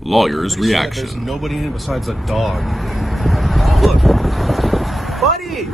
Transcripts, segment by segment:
Lawyer's Pretty sure that reaction. There's nobody in it besides a dog. Look, buddy,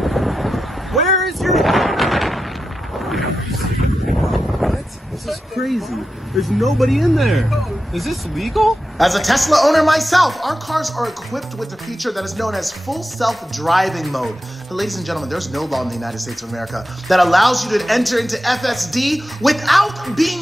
where is your? What? This is crazy. There's nobody in there. Is this legal? As a Tesla owner myself, our cars are equipped with a feature that is known as full self-driving mode. But ladies and gentlemen, there's no law in the United States of America that allows you to enter into FSD without being in the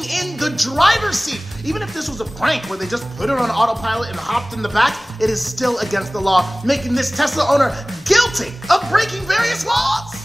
driver's seat. Even if this was a prank where they just put her on autopilot and hopped in the back, it is still against the law, making this Tesla owner guilty of breaking various laws.